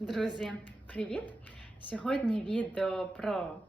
Друзі, привіт! Сьогодні відео про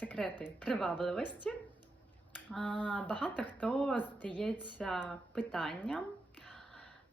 секрети привабливості. Багато хто здається питанням,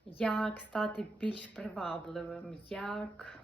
як стати більш привабливим, як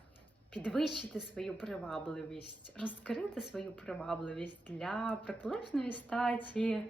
підвищити свою привабливість, розкрити свою привабливість для протилежної статі,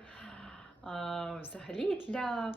взагалі для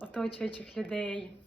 оточуючих людей.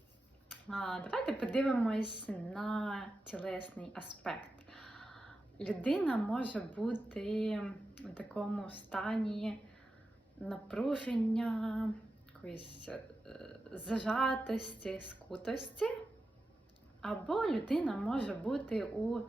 А, Давайте подивимось на тілесний аспект. Людина може бути в такому стані напруження, якоїсь е, зажатості, скутості, або людина може бути у,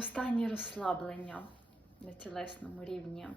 стані розслаблення на тілесному рівні.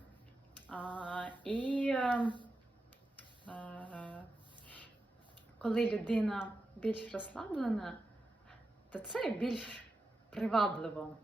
А, І е, е, коли людина більш розслаблена, то це більш привабливо.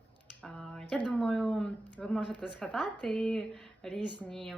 Я думаю, ви можете згадати різні,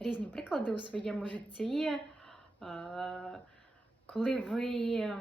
різні приклади у своєму житті, коли ви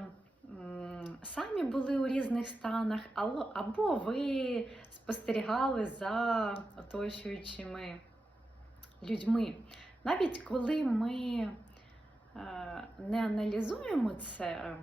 самі були у різних станах, або ви спостерігали за оточуючими людьми. Навіть коли ми не аналізуємо це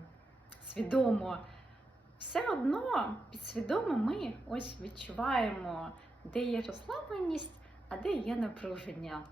свідомо, все одно підсвідомо ми ось відчуваємо, де є розслабленість, а де є напруження.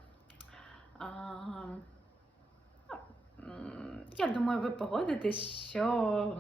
Я думаю, ви погодитесь, що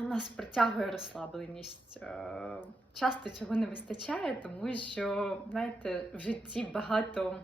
нас притягує розслабленість. Е, Часто цього не вистачає, тому що, знаєте, в житті багато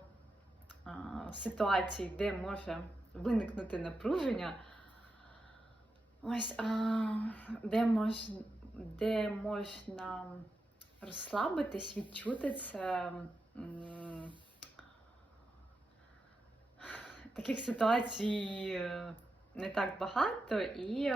ситуацій, де може виникнути напруження. Ось, де, мож, де можна розслабитись, відчути це. Таких ситуацій е, не так багато, і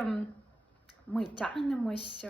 ми тягнемось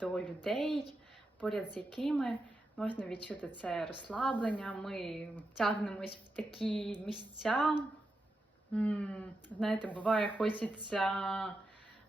до людей, поряд з якими можна відчути це розслаблення. Ми тягнемось в такі місця. Знаєте, буває, хочеться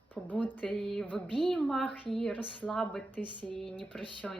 побути в обіймах і розслабитись, і ні про що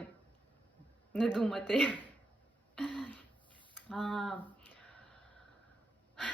не думати. А,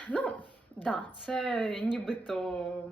ну, да, це нібито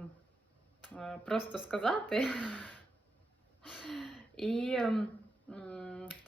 е, просто сказати. І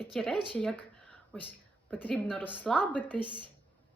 такі речі, як ось потрібно розслабитись,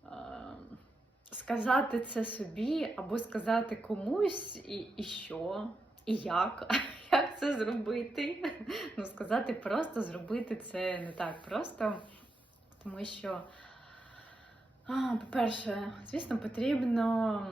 е, сказати це собі, або сказати комусь, і, і що, і як, як це зробити. Ну, сказати просто, зробити це не так просто, тому що, по-перше, звісно, потрібно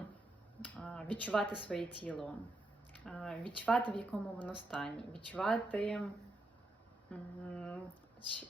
відчувати своє тіло, відчувати, в якому воно стані, відчувати.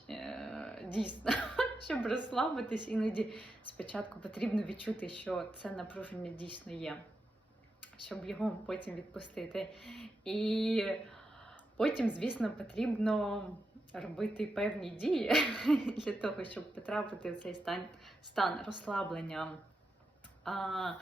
Е, Дійсно, щоб розслабитись, іноді спочатку потрібно відчути, що це напруження дійсно є, щоб його потім відпустити. І потім, звісно, потрібно робити певні дії для того, щоб потрапити в цей стан, стан розслаблення. А,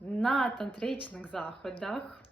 на тантричних заходах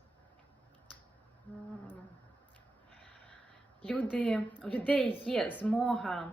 люди, у людей є змога,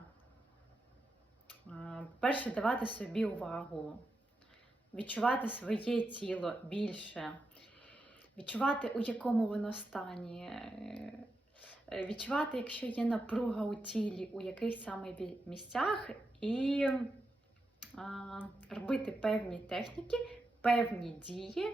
е, перше, давати собі увагу, відчувати своє тіло більше, відчувати, у якому воно стані, е, е, відчувати, якщо є напруга у тілі, у яких саме місцях, і робити певні техніки, певні дії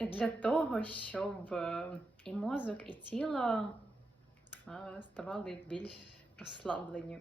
для того, щоб і мозок, і тіло ставали більш розслаблені.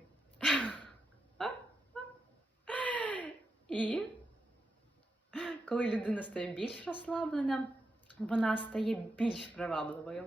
І коли людина стає більш розслаблена, вона стає більш привабливою.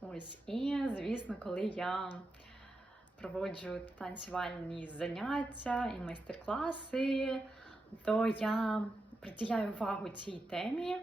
Ось, і звісно, коли я проводжу танцювальні заняття і майстер-класи, то я приділяю увагу цій темі.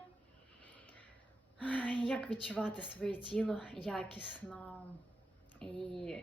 Як відчувати своє тіло якісно і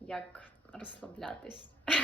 як розслаблятись.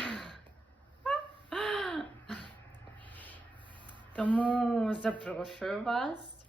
Тому запрошую вас.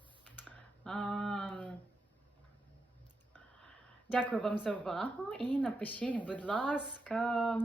Дякую вам за увагу і напишіть, будь ласка,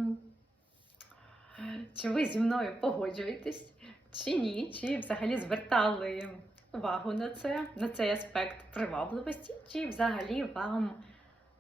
чи ви зі мною погоджуєтесь, чи ні, чи взагалі звертали увагу на це, на цей аспект привабливості, чи взагалі вам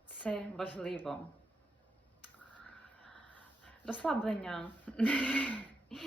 це важливо. Розслаблення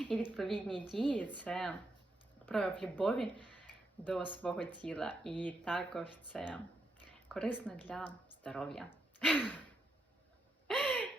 і відповідні дії це прояв любові до свого тіла, і також це корисно для здоров'я.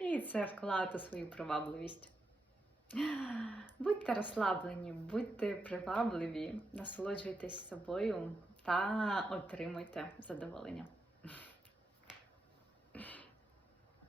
І це вклад у свою привабливість. Будьте розслаблені, будьте привабливі, насолоджуйтесь собою та отримуйте задоволення.